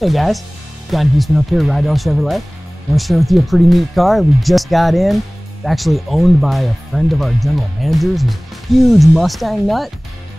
Hey guys, John Geesman up here, Rydell Chevrolet. To share with you a pretty neat car. We just got in. It's actually owned by a friend of our general manager's who's a huge Mustang nut.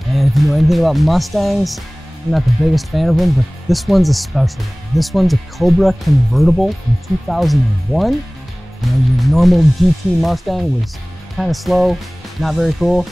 And if you know anything about Mustangs, I'm not the biggest fan of them, but this one's a special one. This one's a Cobra convertible from 2001. You know, your normal GT Mustang was kind of slow, not very cool.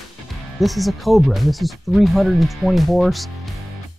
This is a Cobra. This is 320 horse,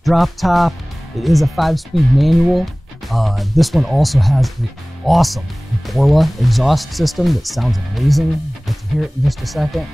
drop top. It is a five-speed manual. Uh, this one also has an awesome Borla exhaust system that sounds amazing. Let you hear it in just a second.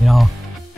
You know,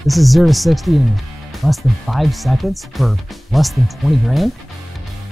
this is zero to 60 in less than five seconds for less than 20 grand.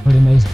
Pretty amazing.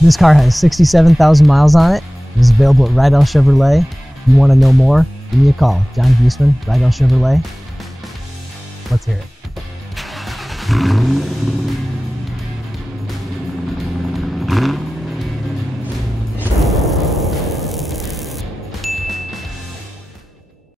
This car has 67,000 miles on it. It is available at Rydell Chevrolet. If you want to know more, give me a call. John Geesman, Rydell Chevrolet. Let's hear it.